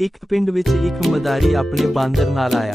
ਇੱਕ ਪਿੰਡ ਵਿੱਚ ਇੱਕ ਮਦਾਰੀ ਆਪਣੇ ਬਾਂਦਰ ਨਾਲ ਆਇਆ।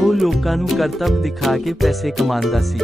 ਉਹ ਲੋਕਾਂ ਨੂੰ ਕਰਤੱਵ ਦਿਖਾ ਕੇ ਪੈਸੇ ਕਮਾਉਂਦਾ ਸੀ।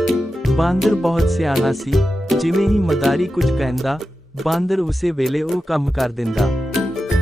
ਬਾਂਦਰ ਬਹੁਤ ਸਿਆਣਾ ਸੀ। ਜਿਵੇਂ ਹੀ ਮਦਾਰੀ ਕੁਝ ਕਹਿੰਦਾ, ਬਾਂਦਰ ਉਸੇ ਵੇਲੇ ਉਹ ਕੰਮ ਕਰ ਦਿੰਦਾ।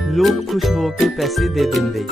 ਲੋਕ ਖੁਸ਼ ਹੋ ਕੇ ਪੈਸੇ ਦੇ ਦਿੰਦੇ।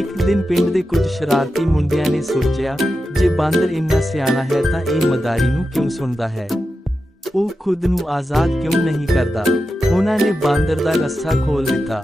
ਇੱਕ ਦਿਨ ਪਿੰਡ ਦੇ ਕੁਝ ਸ਼ਰਾਰਤੀ ਮੁੰਡਿਆਂ ਨੇ ਸੋਚਿਆ, ਜੇ ਬਾਂਦਰ ਇੰਨਾ ਸਿਆਣਾ ਹੈ ਤਾਂ ਇਹ ਮਦਾਰੀ ਨੂੰ ਕਿਉਂ ਸੁਣਦਾ ਹੈ? ਉਹ ਖੁਦ ਨੂੰ ਆਜ਼ਾਦ ਕਿਉਂ ਨਹੀਂ ਕਰਦਾ? ਉਹਨਾਂ ਨੇ ਬਾਂਦਰ ਦਾ ਰੱਸਾ ਖੋਲ ਦਿੱਤਾ।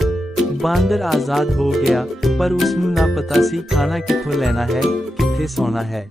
ਬਾਂਦਰ ਆਜ਼ਾਦ ਹੋ ਗਿਆ, ਪਰ ਉਸ ਨੂੰ ਨਾ ਪਤਾ ਸੀ ਖਾਣਾ ਕਿੱਥੋਂ ਲੈਣਾ ਹੈ, ਕਿੱਥੇ ਸੌਣਾ ਹੈ।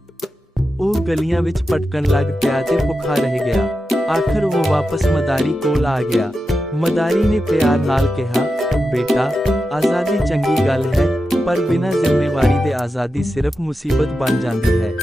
ਉਹ ਗਲੀਆਂ ਵਿੱਚ ਭਟਕਣ ਲੱਗ ਪਿਆ ਤੇ ਭੁੱਖਾ ਰਹਿ ਗਿਆ। ਆਖਰ ਉਹ ਵਾਪਸ ਮਦਾਰੀ ਕੋਲ ਆ ਗਿਆ। ਮਦਾਰੀ ਨੇ ਪਿਆਰ ਨਾਲ ਕਿਹਾ, ਬੇਟਾ, ਆਜ਼ਾਦੀ ਚੰਗੀ ਗੱਲ ਹੈ, ਪਰ ਬਿਨਾਂ ਜ਼ਿੰਮੇਵਾਰੀ ਦੇ ਆਜ਼ਾਦੀ ਸਿਰਫ ਮੁਸੀਬਤ ਬਣ ਜਾਂਦੀ ਹੈ।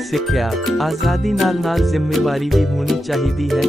ਸਿੱਖਿਆ, ਆਜ਼ਾਦੀ ਨਾਲ ਨਾਲ ਜ਼ਿੰਮੇਵਾਰੀ ਵੀ ਹੋਣੀ ਚਾਹੀਦੀ ਹੈ,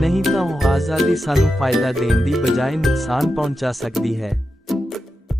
ਨਹੀਂ ਤਾਂ ਉਹ ਆਜ਼ਾਦੀ ਸਾਨੂੰ ਫਾਇਦਾ ਦੇਣ ਦੀ ਬਜਾਏ ਨੁਕਸਾਨ ਪਹੁੰਚਾ ਸਕਦੀ ਹੈ।